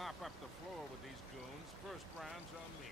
mop up the floor with these goons, first round's on me.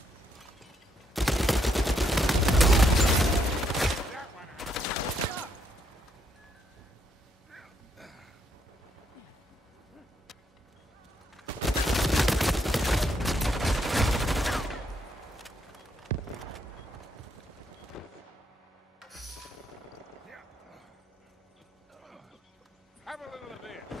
Have a little of this.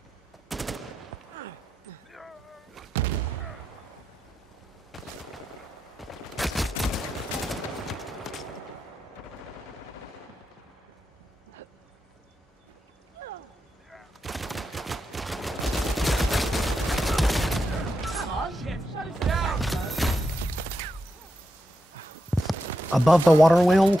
above the water wheel?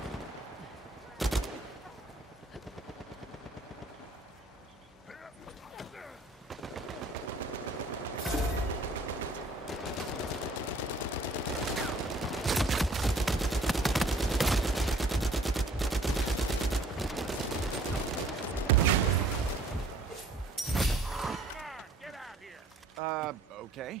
Okay.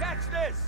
Catch this!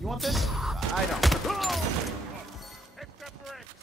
You want this? I don't. Hit the bricks!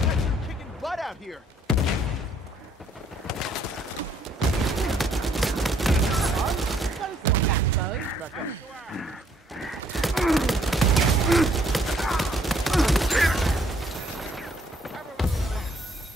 Guys are kicking butt out here. Backbone. Back up.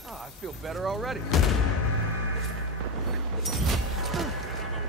Oh, I feel better already. Another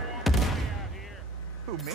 warm body out here. Who, me?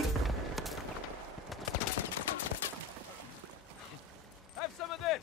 Have some of this!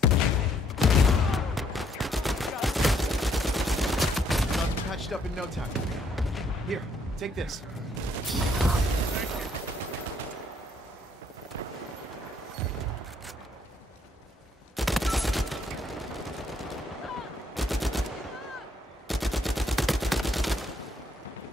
I'll be patched up in no time. Here, take this.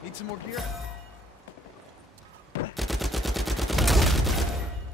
Need some more gear?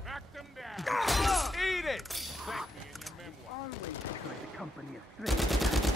Knock them down. Ah! Eat it! Thank me in your memoir. always enjoy the company of strangers.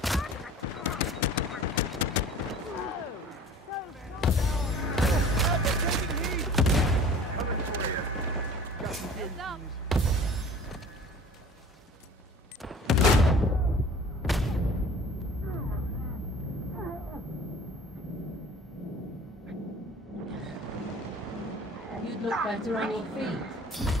Look better on your feet.